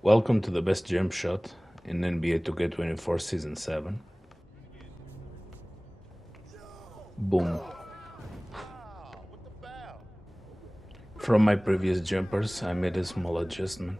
Welcome to the best jump shot in NBA 2K24 Season 7. Boom. From my previous jumpers, I made a small adjustment.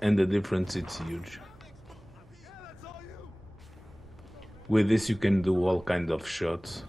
And the difference is huge. With this you can do all kind of shots.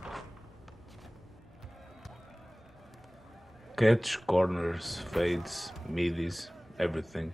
Catch, corners, fades, midis, everything.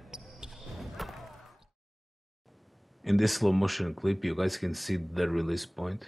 In this slow motion clip you guys can see the release point.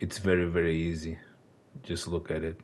It's very very easy. Just look at it.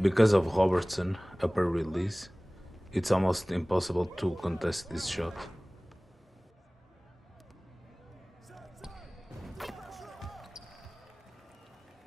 Because of Robertson upper release, it's almost impossible to contest this shot.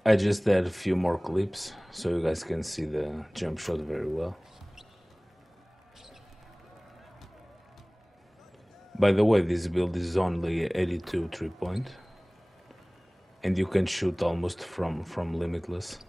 I just add a few more clips so you guys can see the jump shot very well. By the way, this build is only 82 three point and you can shoot almost from, from limitless.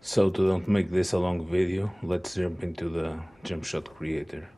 So to don't make this a long video, let's jump into the jump shot creator.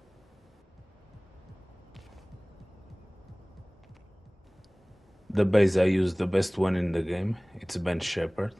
The base I use the best one in the game, it's Ben Sheppard.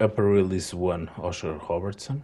Upper release 1 Oscar Robertson.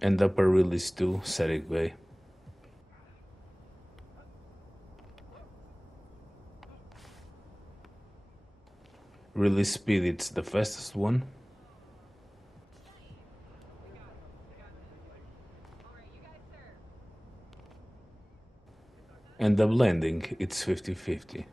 and upper release 2 Saddiq Bey. Release speed it's the fastest one. And the blending it's 50-50.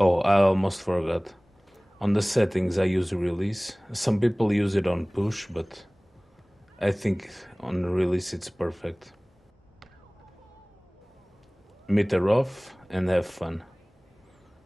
Oh, I almost forgot. On the settings I use release. Some people use it on push, but I think on release it's perfect. Meter off and have fun.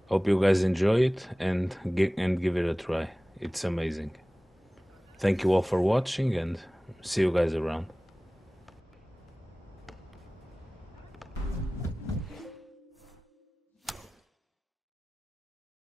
Hope you guys enjoy it and, and give it a try. It's amazing. Thank you all for watching and see you guys around.